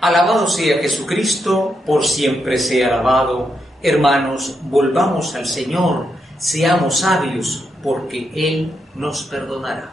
Alabado sea Jesucristo, por siempre sea alabado. Hermanos, volvamos al Señor, seamos sabios, porque Él nos perdonará.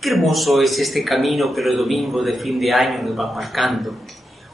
Qué hermoso es este camino que el domingo de fin de año nos va marcando.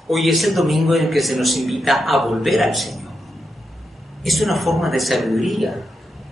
Hoy es el domingo en el que se nos invita a volver al Señor. Es una forma de sabiduría,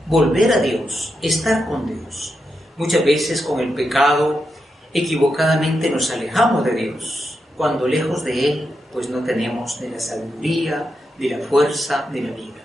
volver a Dios, estar con Dios. Muchas veces con el pecado equivocadamente nos alejamos de Dios, cuando lejos de Él pues no tenemos ni la sabiduría, ni la fuerza, ni la vida.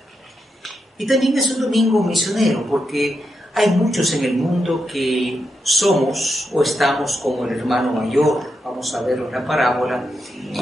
Y también es un domingo misionero porque hay muchos en el mundo que somos o estamos como el hermano mayor, vamos a ver la parábola,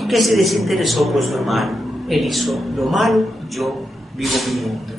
que se desinteresó por su hermano. Él hizo lo malo, yo vivo mi mundo.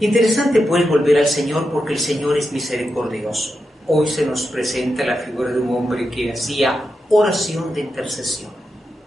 Interesante pues volver al Señor porque el Señor es misericordioso. Hoy se nos presenta la figura de un hombre que hacía oración de intercesión,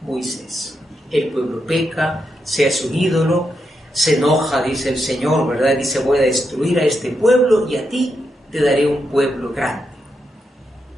Moisés. El pueblo peca, se hace un ídolo, se enoja, dice el Señor, ¿verdad? Dice, voy a destruir a este pueblo y a ti te daré un pueblo grande.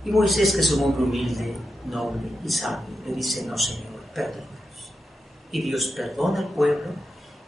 Y Moisés, que es un hombre humilde, noble y sabio, le dice, no, Señor, perdónanos. Y Dios perdona al pueblo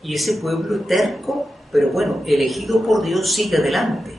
y ese pueblo terco, pero bueno, elegido por Dios, sigue adelante.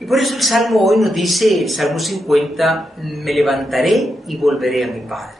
Y por eso el Salmo hoy nos dice, Salmo 50, me levantaré y volveré a mi Padre.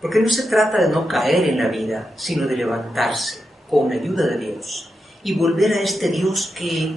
Porque no se trata de no caer en la vida, sino de levantarse con ayuda de Dios y volver a este Dios que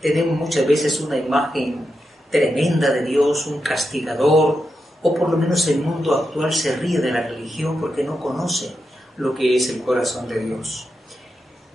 tenemos muchas veces una imagen tremenda de Dios, un castigador, o por lo menos el mundo actual se ríe de la religión porque no conoce lo que es el corazón de Dios.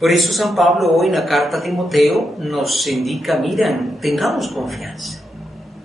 Por eso San Pablo hoy en la carta a Timoteo nos indica, miren, tengamos confianza.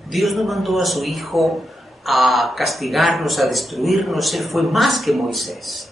Dios no mandó a su Hijo a castigarnos, a destruirnos, Él fue más que Moisés,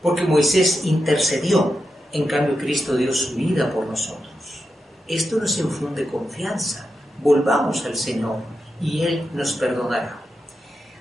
porque Moisés intercedió en cambio, Cristo dio su vida por nosotros. Esto nos infunde confianza. Volvamos al Señor y Él nos perdonará.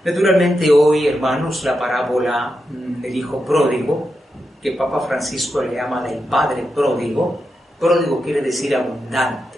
Naturalmente hoy, hermanos, la parábola mm, del Hijo Pródigo, que Papa Francisco le llama del Padre Pródigo, pródigo quiere decir abundante.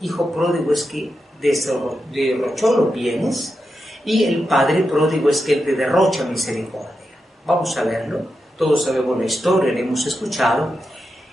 Hijo pródigo es que derrochó los bienes y el Padre pródigo es que te derrocha misericordia. Vamos a verlo todos sabemos la historia, la hemos escuchado.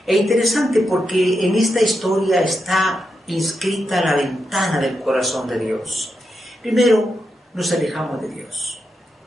Es interesante porque en esta historia está inscrita la ventana del corazón de Dios. Primero, nos alejamos de Dios.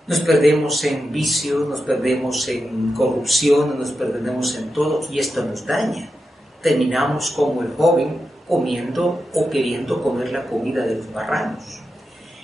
Nos perdemos en vicios, nos perdemos en corrupción, nos perdemos en todo y esto nos daña. Terminamos como el joven comiendo o queriendo comer la comida de los barranos.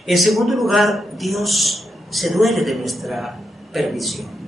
En segundo lugar, Dios se duele de nuestra perdición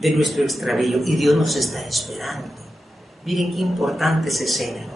de nuestro extravío y Dios nos está esperando. Miren qué importante es escena.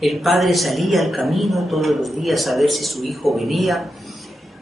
El padre salía al camino todos los días a ver si su hijo venía.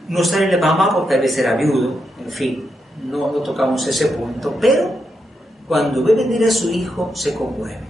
No sale la mamá porque a veces era viudo, en fin, no, no tocamos ese punto, pero cuando ve venir a su hijo se conmueve,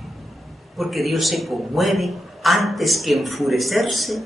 porque Dios se conmueve antes que enfurecerse,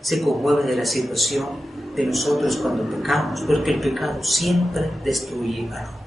se conmueve de la situación de nosotros cuando pecamos, porque el pecado siempre destruye al hombre.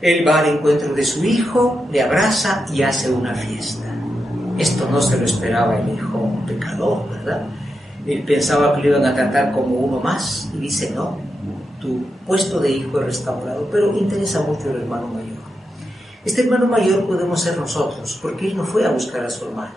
Él va al encuentro de su hijo, le abraza y hace una fiesta. Esto no se lo esperaba el hijo pecador, ¿verdad? Él pensaba que lo iban a tratar como uno más y dice, no, tu puesto de hijo es restaurado, pero interesa mucho el hermano mayor. Este hermano mayor podemos ser nosotros, porque él no fue a buscar a su hermano.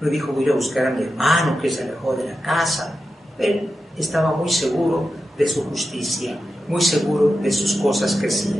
No dijo, voy a buscar a mi hermano que se alejó de la casa. Él estaba muy seguro de su justicia, muy seguro de sus cosas que hacía.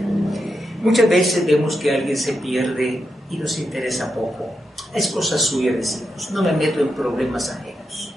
Muchas veces vemos que alguien se pierde y nos interesa poco. Es cosa suya, decimos. No me meto en problemas ajenos.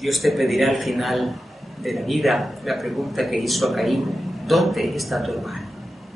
Dios te pedirá al final de la vida la pregunta que hizo a Caín, ¿dónde está tu hermano?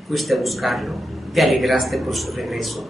Fuiste a buscarlo, te alegraste por su regreso.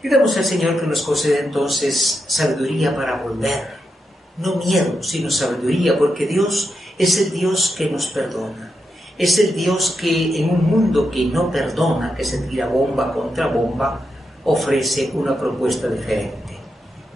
Pidamos al Señor que nos conceda entonces sabiduría para volver. No miedo, sino sabiduría, porque Dios es el Dios que nos perdona es el Dios que en un mundo que no perdona, que se tira bomba contra bomba, ofrece una propuesta diferente.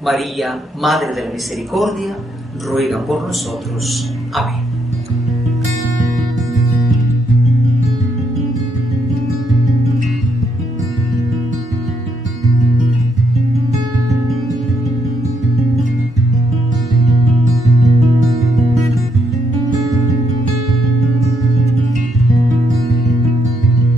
María, Madre de la Misericordia, ruega por nosotros. Amén.